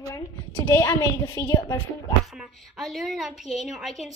everyone. Today I'm making a video about Fulk Achama. I learned on piano. I can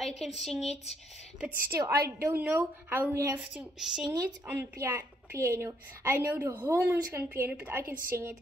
I can sing it, but still I don't know how we have to sing it on pia- piano. I know the whole music on piano, but I can sing it.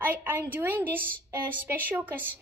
I I'm doing this uh, special because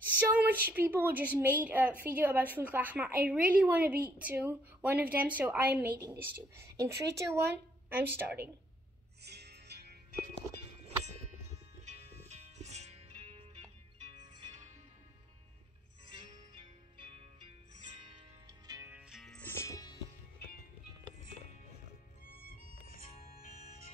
so much people just made a video about Fulk Achama. I really want to be too one of them, so I'm making this too. In three, two, one, I'm starting.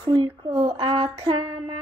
फुलको आँखामा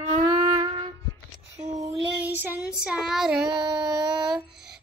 फुलै संसार।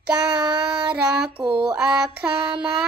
काराको आँखामा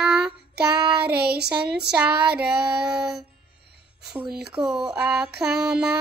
कारै संसार। फुलको आँखामा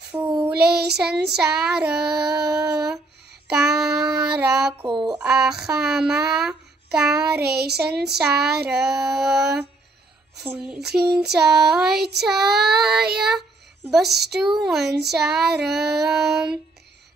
फुलै संसार। काराको आँखामा कारै संसार। Hulkintai chaya bastuan charam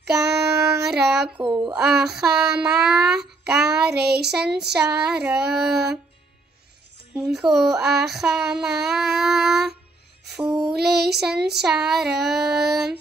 Karako ahama kare sansara Hulko ahama fule sansara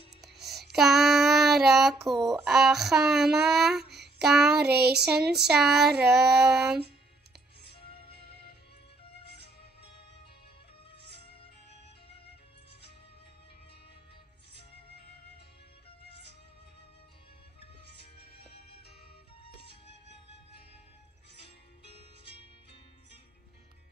Karako ahama kare sansara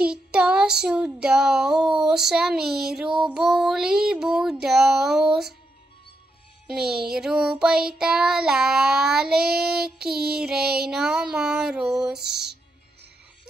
संसार चित्त शुद्ध होस् मेरो बोली बुद्ध मेरो पैतालाले किरै नमरोस्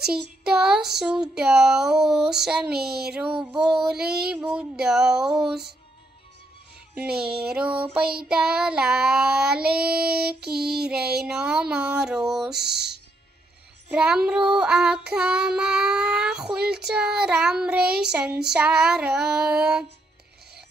चित्त शुद्ध होस् मेरो बोली बुद्ध होस् मेरो पैतालाले किरै नमरोस् राम्रो आँखामा खुल्छ राम्रै संसार।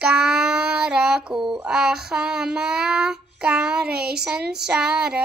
काराको आँखामा कारै संसार।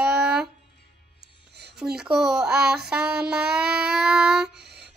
फुलको आँखामा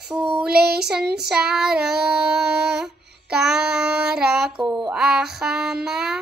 फुलै संसार। काराको आँखामा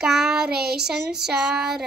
कारै संसार।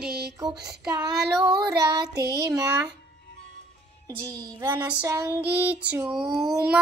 दिएको कालो रातेमा जीवन सङ्गी चुम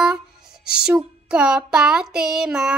सुक्ख पातेमा।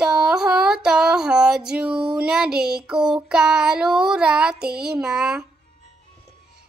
तह तह जुन दिएको कालो रातेमा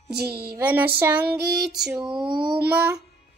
जीवन सङ्गी चुम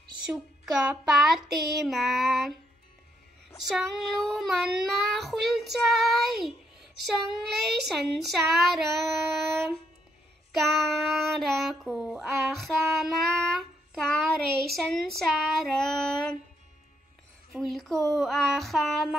सुक्ख पातेमा। सङ्लो मनमा खुल्छाइ सङ्गलै Lees en zare, kara ko aham, karee en zare, vul ko aham,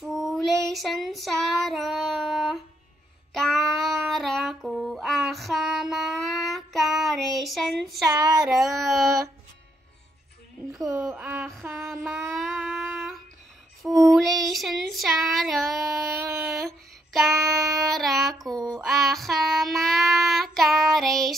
vulee en zare, kara ko aham, karee en ko en.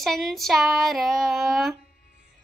संसार।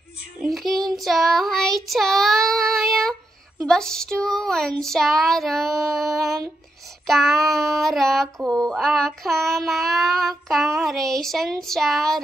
झुल्किन्छ है छाया वस्तु अनुसार। काराको आँखामा कारै संसार।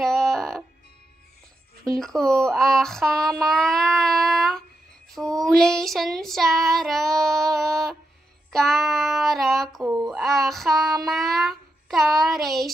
फुलको आँखामा फुलै संसार। Karaku Akama Kare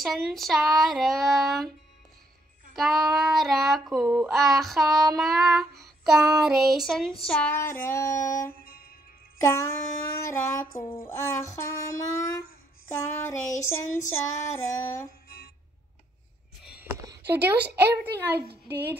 Karaku Akama Kare Sansara Karaku Akama Kare Sansara So this was everything I did.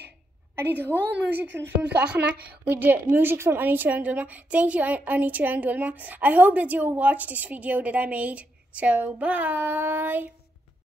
I did whole music from Fruit Achama with the music from Anitra and Dulma. Thank you, Anitra and Dulma. I hope that you'll watch this video that I made. So, bye!